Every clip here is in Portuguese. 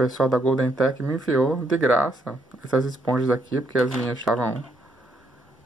pessoal da Golden Tech me enviou de graça essas esponjas aqui, porque as minhas estavam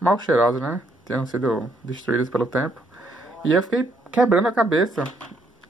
mal cheirosas, né? Tinham sido destruídas pelo tempo. E eu fiquei quebrando a cabeça.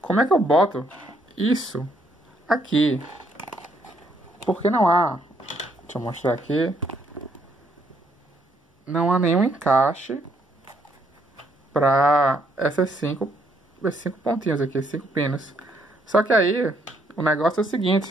Como é que eu boto isso aqui? Porque não há. Deixa eu mostrar aqui. Não há nenhum encaixe para essas cinco, esses cinco pontinhos aqui, cinco pinos. Só que aí o negócio é o seguinte: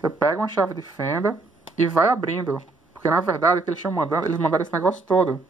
você pega uma chave de fenda e vai abrindo, porque na verdade o que eles estão mandando, eles mandaram esse negócio todo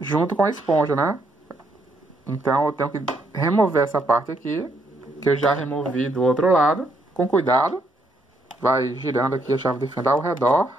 junto com a esponja, né? Então eu tenho que remover essa parte aqui, que eu já removi do outro lado, com cuidado. Vai girando aqui a chave de fenda ao redor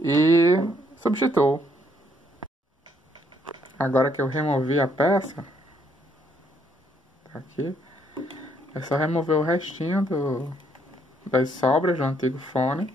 e substituo. Agora que eu removi a peça, tá aqui, é só remover o restinho do, das sobras do antigo fone.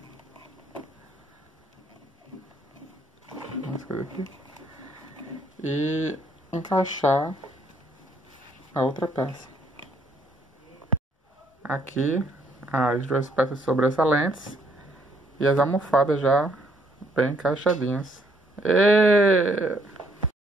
Aqui, e encaixar a outra peça. Aqui as duas peças sobressalentes e as almofadas já bem encaixadinhas. E...